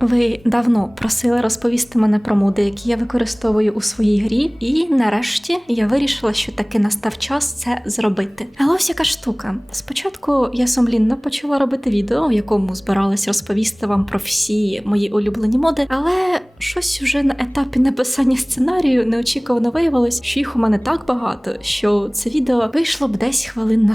Ви давно просили розповісти мене про моди, які я використовую у своїй грі, і нарешті я вирішила, що таки настав час це зробити. Але ось яка штука. Спочатку я сумлінно почала робити відео, в якому збиралась розповісти вам про всі мої улюблені моди, але щось уже на етапі написання сценарію неочікувано виявилось, що їх у мене так багато, що це відео вийшло б десь хвилин на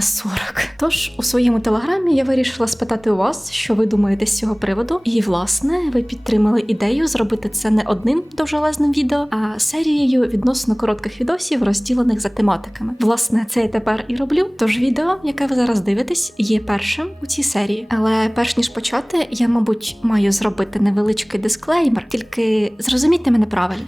40. Тож у своєму телеграмі я вирішила спитати у вас, що ви думаєте з цього приводу, і власне ви підтримали ідею зробити це не одним довжелезним відео, а серією відносно коротких відосів, розділених за тематиками. Власне, це я тепер і роблю. Тож відео, яке ви зараз дивитесь, є першим у цій серії. Але перш ніж почати, я, мабуть, маю зробити невеличкий дисклеймер, тільки зрозумійте мене правильно.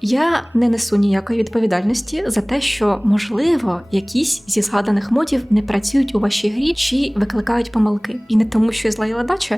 Я не несу ніякої відповідальності за те, що можливо якісь зі згаданих модів не працюють у вашій грі чи викликають помилки. І не тому, що я зла і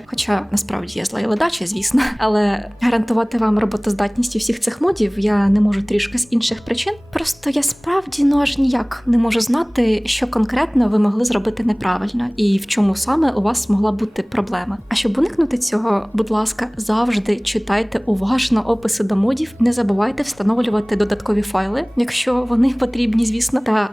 хоча насправді я зла і звісно, але гарантувати вам роботоздатність усіх цих модів я не можу трішки з інших причин. Просто я справді ну аж ніяк не можу знати, що конкретно ви могли зробити неправильно і в чому саме у вас могла бути проблема. А щоб уникнути цього, будь ласка, завжди читайте уважно описи до модів, не забувайте встановлювати додаткові файли, якщо вони потрібні, звісно, та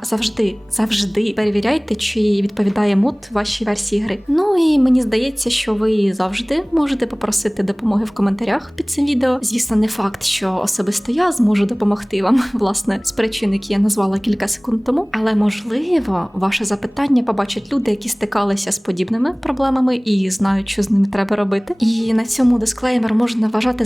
завжди, завжди перевіряйте, чи відповідає мод вашій версії гри. Ну і мені здається, що ви завжди можете попросити допомоги в коментарях під цим відео. Звісно, не факт, що особисто я зможу допомогти вам, власне, з причин, які я назвала кілька секунд тому. Але можливо, ваше запитання побачать люди, які стикалися з подібними проблемами і знають, що з ними треба робити. І на цьому дисклеймер можна вважати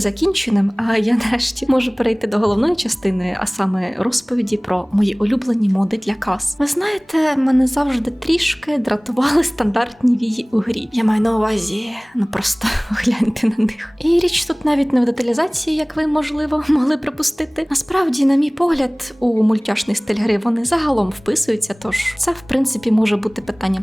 закінченим. А я нарешті можу перейти до головної частини, а саме розповіді про мої улюблені моди для кас. Ви знаєте, мене завжди трішки дратували стандартні вії у грі. Я маю на увазі, ну просто гляньте на них. І річ тут навіть не в деталізації, як ви можливо могли припустити. Насправді, на мій погляд, у мультяшний стиль гри вони загалом вписуються, тож це в принципі може бути питанням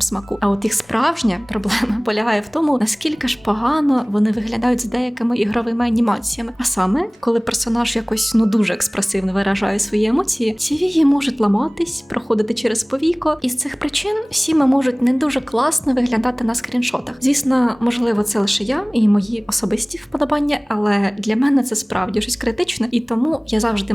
смаку. А от їх справжня проблема полягає в тому, наскільки ж погано вони виглядають з деякими ігровими анімаціями. А саме, коли персонаж якось ну дуже експресивно виражає свої емоції, ці вії можуть ламатись, проходити через повіко, і з цих причин сіми можуть не дуже класно виглядати на скріншотах. Звісно, можливо, це лише я і мої особисті вподобання, але для мене це справді щось критичне, і тому я завжди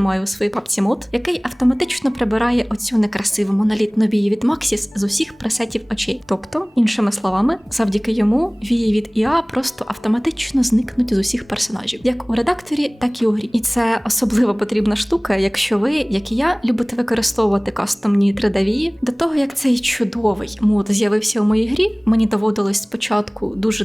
маю у своїй папці мод, який автоматично прибирає оцю некрасиву монолітну вію від Maxis з усіх пресетів очей. Тобто, іншими словами, завдяки йому вії від ІА просто автоматично зникнуть з усіх персонажів, як у редакторі, так і у грі. І це особливо потрібна штука, якщо ви, як і я, любите використовувати кастомні 3D-вії. До того як цей чудовий мод з'явився у моїй грі, мені доводилось спочатку дуже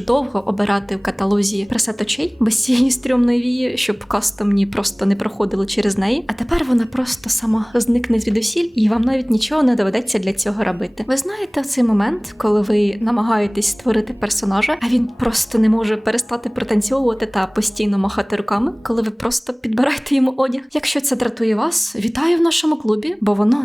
довго обирати в каталозі пресет очей без цієї стрьомної вії, щоб кастомні просто не проходили через неї. А тепер вона просто сама зникне звідусіль, і вам навіть нічого не доведеться для цього робити. Ви знаєте цей момент, коли ви намагаєтесь створити персонажа, а він просто не може перестати пританцьовувати та постійно махати руками, коли ви просто підбираєте йому одяг. Якщо це дратує вас, вітаю в нашому клубі, бо воно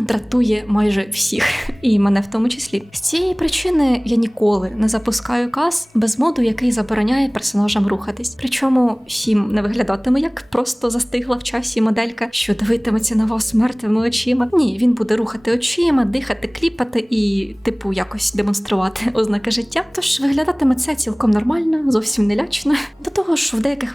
дратує майже всіх, і мене в тому числі. З цієї причини я ніколи не запускаю кас без моду, який забороняє персонажам рухатись. Причому всім не виглядатиме як просто застигла в часі моделька, що дивитиметься на вас мертвими очима. Ні, він буде рухати очима, дихати, кліпати і, типу, якось демонструвати ознаки життя. Тож виглядатиме це цілком нормально, зовсім не лячно. До того ж, в деяких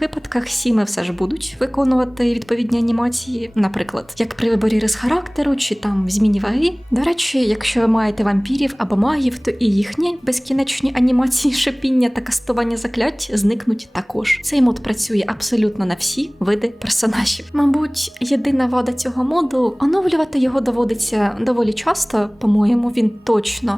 випадках сіми все ж будуть виконувати відповідні анімації, наприклад, як при виборі рис характеру чи там в зміні ваги. До речі, якщо ви маєте вампірів або магів, то і їхні безкінечні анімації шипіння та кастування заклять зникнуть також. Цей мод працює абсолютно на всі види персонажів. Мабуть, єдина вада цього моду оновлювати його доводиться доволі часто. По-моєму, він точно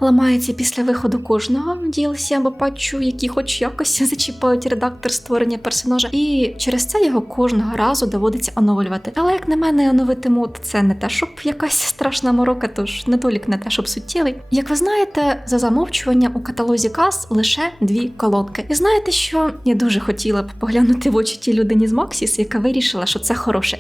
ламається після виходу кожного DLC або патчу, які хоч якось зачіпають редактор створення персонажа, і через це його кожного разу доводиться оновлювати. Але як на мене, оновити мод це не те, щоб якась страшна морока, тож недолік не те, щоб суттєвий. Як ви знаєте, за замовчуванням у каталозі кас лише дві колонки. І знаєте, що я дуже хотіла б поглянути в очі тій людині з Максіс, яка вирішила, що це хороша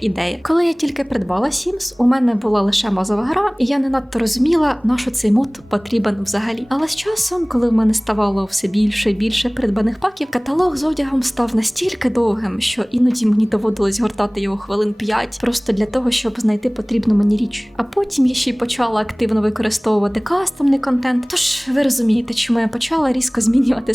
ідея. Коли я тільки придбала Sims, у мене була лише мазова гра, і я не надто розуміла, на що цей мод потрібен взагалі. Але з часом, коли в мене ставало все більше і більше придбаних паків, каталог з одягом став настільки довгим, що іноді мені доводилось доводилось гортати його хвилин 5, просто для того, щоб знайти потрібну мені річ. А потім я ще й почала активно використовувати кастомний контент. Тож ви розумієте, чому я почала різко змінювати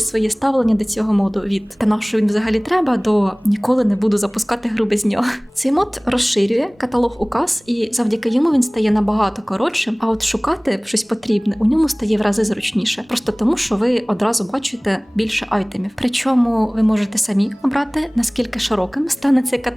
своє ставлення до цього моду від та на що він взагалі треба до ніколи не буду запускати гру без нього. Цей мод розширює каталог указ, і завдяки йому він стає набагато коротшим. А от шукати щось потрібне у ньому стає в рази зручніше, просто тому, що ви одразу бачите більше айтемів. Причому ви можете самі обрати наскільки широким стане цей каталог.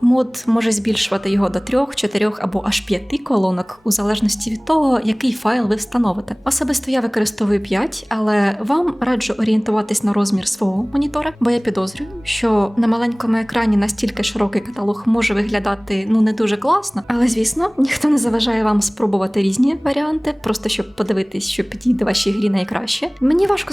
Мод може збільшувати його до трьох, чотирьох або аж п'яти колонок, у залежності від того, який файл ви встановите. Особисто я використовую 5, але вам раджу орієнтуватись на розмір свого монітора, бо я підозрюю, що на маленькому екрані настільки широкий каталог може виглядати ну не дуже класно. Але звісно, ніхто не заважає вам спробувати різні варіанти, просто щоб подивитись, що підійде вашій грі найкраще. Мені важко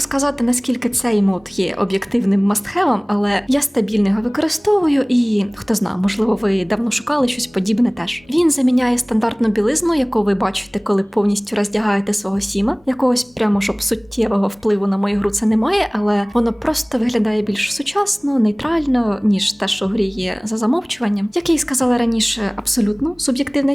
сказати, наскільки цей мод є об'єктивним мастхевом, але я стабільно його використовую, і хто знає, можливо, ви давно шукали щось подібне теж. Він заміняє стандартну білизну, яку ви бачите, коли повністю роздягаєте свого сіма. Якогось прямо щоб суттєвого впливу на мою гру це немає, але воно просто виглядає більш сучасно, нейтрально, ніж те, що в грі є за замовчуванням. Як я й сказала раніше, абсолютно суб'єктивна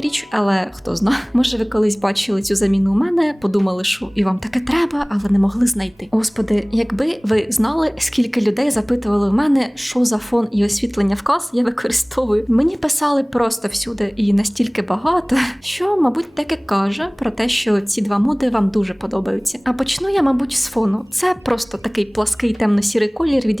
річ, але хто зна, може ви колись бачили цю заміну у мене, подумали, що і вам таке треба, але не могли знайти. Господи, якби ви знали, скільки людей запитували в мене, що за фон і освітлення вказ я використовую. Мені писали просто всюди і настільки багато, що, мабуть, таке каже про те, що ці два моди вам дуже подобаються. А почну я, мабуть, з фону. Це просто такий плаский темно-сірий колір, від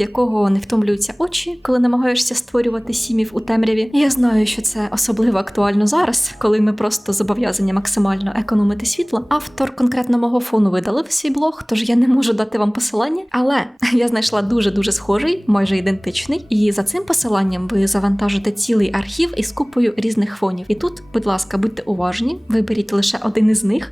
якого не втомлюються очі, коли намагаєшся створювати сімів у темряві. Я знаю, що це особливо актуально зараз, коли ми просто зобов'язані максимально економити світло. Автор конкретно мого фону видалив свій блог, тож я не можу дати вам посилання. Але я знайшла дуже дуже схожий, майже ідентичний. І за цим посиланням ви завантажите цілий архів із купою різних фонів. І тут, будь ласка, будьте уважні, виберіть лише один із них.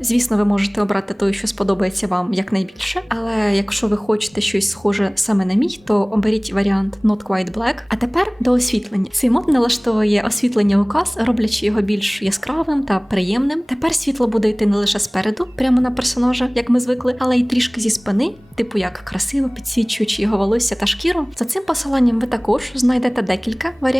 Звісно, ви можете обрати той, що сподобається вам якнайбільше. Але якщо ви хочете щось схоже саме на мій, то оберіть варіант Not Quite Black. А тепер до освітлення. Цей мод налаштовує освітлення указ, роблячи його більш яскравим та приємним. Тепер світло буде йти не лише спереду, прямо на персонажа, як ми звикли, але й трішки зі спини, типу як красиво підсвічуючи його волосся та шкіру. За цим посиланням ви також знайдете декілька варіантів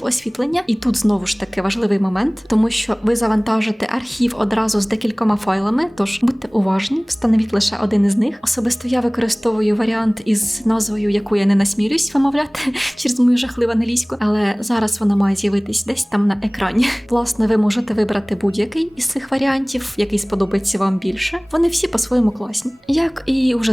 освітлення, і тут знову ж таки важливий момент, тому що ви завантажите архів одразу з декількома файлами. Тож будьте уважні, встановіть лише один із них. Особисто я використовую варіант із назвою, яку я не насмілюсь вимовляти через мою жахливу англійську, але зараз вона має з'явитись десь там на екрані. Власне, ви можете вибрати будь-який із цих варіантів, який сподобається вам більше. Вони всі по-своєму класні. Як і вже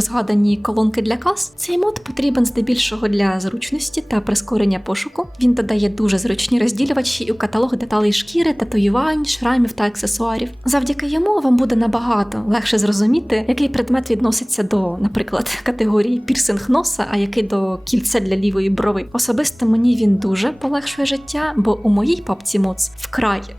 згадані колонки для кас, цей мод потрібен здебільшого для зручності та прискорення пошуку. Він додає дуже зручні розділювачі у каталог деталей шкіри, татуювань, шрамів та аксесуарів. Завдяки йому вам буде набагато легше зрозуміти, який предмет відноситься до, наприклад, категорії пірсинг носа, а який до кільця для лівої брови. Особисто мені він дуже полегшує життя, бо у моїй папці моц вкрай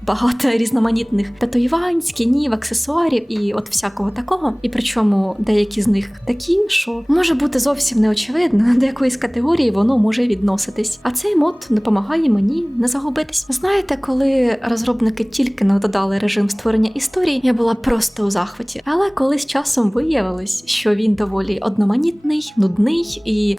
багато різноманітних татуювань, скінів, аксесуарів і от всякого такого. І причому деякі з них такі, що може бути зовсім неочевидно, до якоїсь категорії воно може відноситись. А цей мод допомагає мені не загубитись. Знаєте, коли розробники тільки не додали режим створення історії, я була просто у захваті. Але коли з часом виявилось, що він доволі одноманітний, нудний і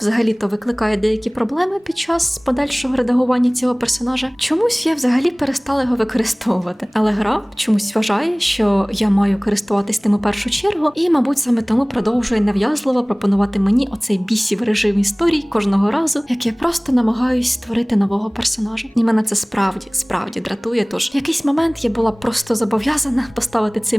взагалі-то викликає деякі проблеми під час подальшого редагування цього персонажа, чомусь я взагалі перестала його використовувати. Але гра чомусь вважає, що я маю користуватись тим у першу чергу, і, мабуть, саме тому продовжує нав'язливо пропонувати мені оцей бісів режим історій кожного разу, як я просто намагаюсь створити нового персонажа. І мене це справді справді дратує. Тож в якийсь момент я була просто зобов'язана поставити цей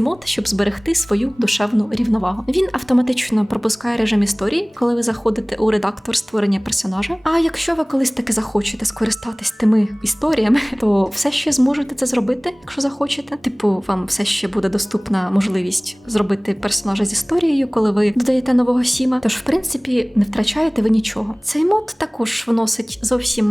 мод, щоб зберегти свою душевну рівновагу. Він автоматично пропускає режим історії, коли ви заходите у редактор створення персонажа. А якщо ви колись таки захочете скористатись тими історіями, то все ще зможете це зробити, якщо захочете. Типу, вам все ще буде доступна можливість зробити персонажа з історією, коли ви додаєте нового сіма. Тож, в принципі, не втрачаєте ви нічого. Цей мод також вносить зовсім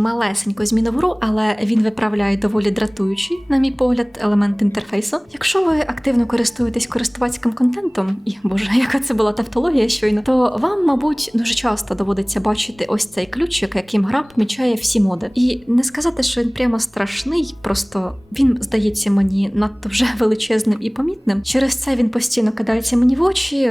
малесеньку зміну в але він виправляє доволі дратуючий, на мій погляд, елемент інтерфейсу. Якщо ви активно користуєтесь користувацьким контентом, і боже, яка це була тавтологія щойно, то вам, мабуть, дуже часто доводиться бачити ось цей ключик, яким гра помічає всі моди. І не сказати, що він прямо страшний, просто він здається мені надто вже величезним і помітним. Через це він постійно кидається мені в очі,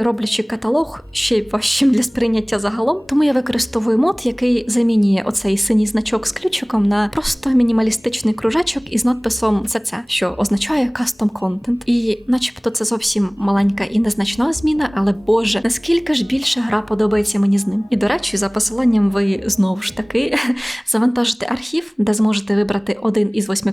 роблячи каталог ще й важчим для сприйняття загалом. Тому я використовую мод, який замінює оцей синій значок з ключиком на просто мінімалістичний кружечок із надписом CC, що означає Custom Content. І, начебто, це зовсім маленька і незначна зміна, але боже, наскільки ж більше гра подобається мені з ним. І до речі, за посиланням ви знову ж таки завантажите архів, де зможете вибрати один із восьми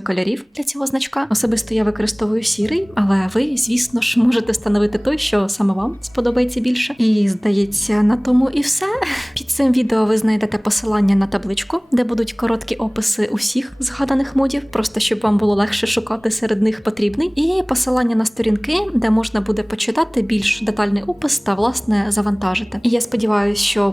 кольорів для цього значка. Особисто я використовую сірий, але ви, звісно ж, можете встановити той, що саме вам сподобається більше. І здається, на тому і все. Під цим відео ви знайдете посилання на табличку, де будуть короткі описи усіх згаданих модів, просто щоб вам було легше шукати серед них потрібний, і посилання на сторінки, де можна буде почитати більш детальний опис та власне завантажити. І я сподіваюся, що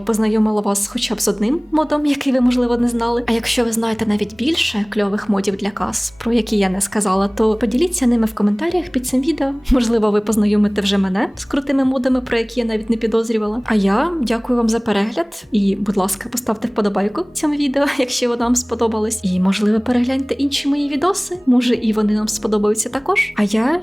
познайомила вас хоча б з одним модом, який ви можливо не знали. А якщо ви знаєте навіть більше кльових модів для кас, про які я не сказала, то поділіться ними в коментарях під цим відео. Можливо, ви познайомите вже мене з крутими модами, про які я навіть не підозрювала. А я дякую вам за перегляд і, будь ласка, поставте вподобайку цьому відео, якщо воно вам сподобалось. І можливо, перегляньте інші мої відоси. Може, і вони нам сподобаються також. А я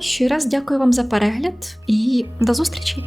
ще раз дякую вам за перегляд і до зустрічі!